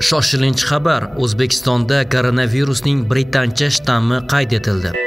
Shoshilinch xabar: O'zbekistonda koronavirusning britancha shtammi qayd etildi.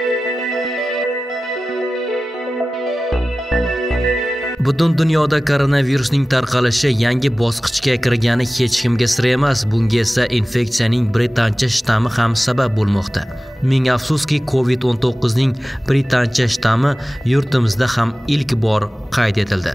Butun dunyoda koronavirusning tarqalishi yangi bosqichga kirgani hech kimga sir emas. Bunga esa infeksiyaning britancha shtammi ham sabab bo'lmoqda. Ming afsuski, COVID-19 ning britancha shtammi yurtimizda ham ilk bor qayd etildi.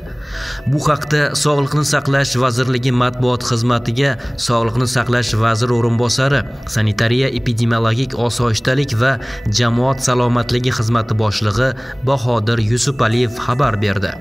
Bu haqda Sog'liqni saqlash vazirligi matbuot xizmatiga Sog'liqni saqlash vaziri o'rinbosari, sanitariya epidemiologik osoyishtalik va jamoat salomatligi xizmati boshlig'i Bahodir Yusupaliyev xabar berdi.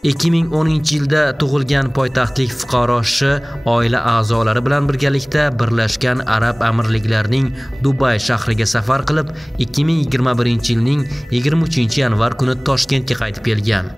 2010 yilda tug'ilgan poytaxtlik fuqaro Sh oila a'zolari bilan birgalikda Birlashgan Arab Amirliklarining Dubay shahriga safar qilib, 2021 yilning 23-yanvar kuni Toshkentga qaytib kelgan.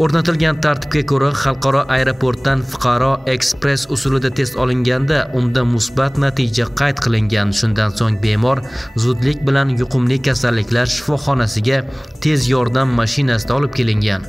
O'rnatilgan tartibga ko'ra, xalqaro aeroportdan fuqaro ekspress usulida test olinganda, unda musbat natija qayd qilingan. Shundan so'ng bemor zudlik bilan yuqumli kasalliklar shifoxonasiga tez yordam mashinasida olib kelingan.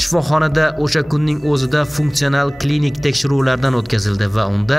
Shifoxonada o'sha kunning o'zida funksional klinik tekshiruvlardan o'tkazildi va unda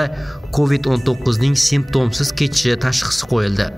COVID-19 ning simptomsiz kechishi tashxisi qo'yildi.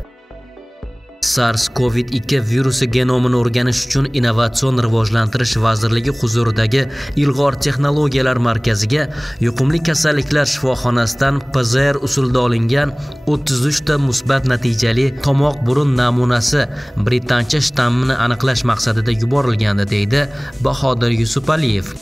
SARS-CoV-2 virusi genomini o'rganish uchun Innovatsion rivojlantirish vazirligi huzuridagi Ilg'or texnologiyalar markaziga yuqumli kasalliklar shifoxonasidan PCR usulida olingan 33 ta musbat natijali tomoq burun namunasi britancha shtammini aniqlash maqsadida yuborilgandi deydi Bahodir Yusupaliyev.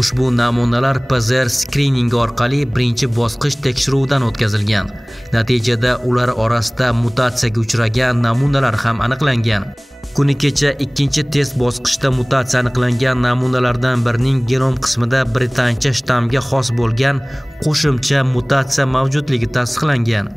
Ushbu namunalar PCR skriningi orqali birinchi bosqich tekshiruvdan o'tkazilgan. Natijada ular orasida mutatsiyaga uchragan namunalar ham aniqlangan. Kuni kecha ikkinchi test bosqichida mutatsiya aniqlangan namunalardan birining genom qismida britancha shtammga xos bo'lgan qo'shimcha mutatsiya mavjudligi tasdiqlangan.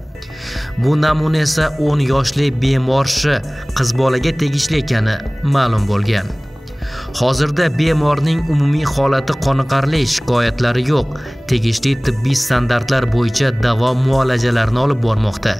Bu namuna esa 10 yoshli bemor qiz bolaga tegishli ekani ma'lum bo'lgan. Hozirda bemorning umumiy holati qoniqarli, shikoyatlari yo'q. Tegishli tibbiy standartlar bo'yicha davo muolajalarini olib bormoqda.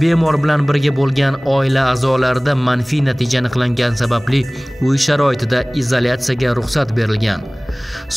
Bemor bilan birga bo'lgan oila a'zolarida manfiy natija aniqlangan sababli uy sharoitida izolyatsiyaga ruxsat berilgan.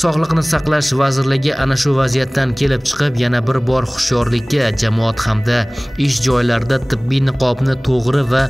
Sog'liqni saqlash vazirligi ana shu vaziyatdan kelib chiqib yana bir bor hushyorlikka, jamoat hamda ish joylarida tibbiy niqobni to'g'ri va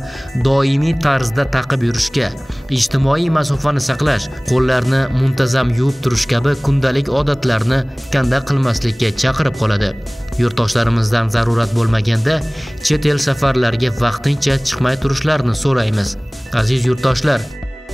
doimiy tarzda taqib yurishga, ijtimoiy masofani saqlash, qo'llarni muntazam yuvib turish kabi kundalik odatlarni kanda qilmaslikka chaqirib qoladi. Yurtdoshlarimizdan zarurat bo'lmaganda chet el safarlariga vaqtincha chiqmay turishlarini so'raymiz. Aziz yurtdoshlar,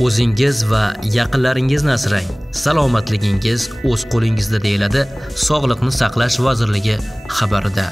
o'zingiz va yaqinlaringizni asrang. Salomatligingiz o'z qo'lingizda deyiladi Sog'liqni saqlash vazirligi xabarida.